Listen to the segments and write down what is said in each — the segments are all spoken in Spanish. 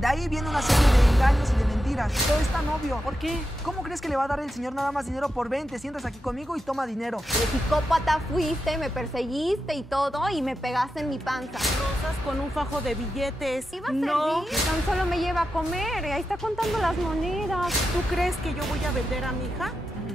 De ahí viene una serie de engaños y de mentiras. Todo es tan obvio. ¿Por qué? ¿Cómo crees que le va a dar el señor nada más dinero por 20? Sientas aquí conmigo y toma dinero. De psicópata fuiste, me perseguiste y todo, y me pegaste en mi panza. Rosas con un fajo de billetes. Iba a no. servir, tan solo me lleva a comer, ahí está contando las monedas. ¿Tú crees que yo voy a vender a mi hija?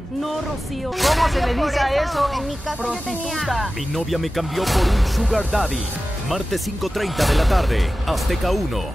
No, Rocío. ¿Cómo se le dice a eso? En mi casa yo tenía Prostituta. Mi novia me cambió por un sugar daddy. Martes 5.30 de la tarde, Azteca 1.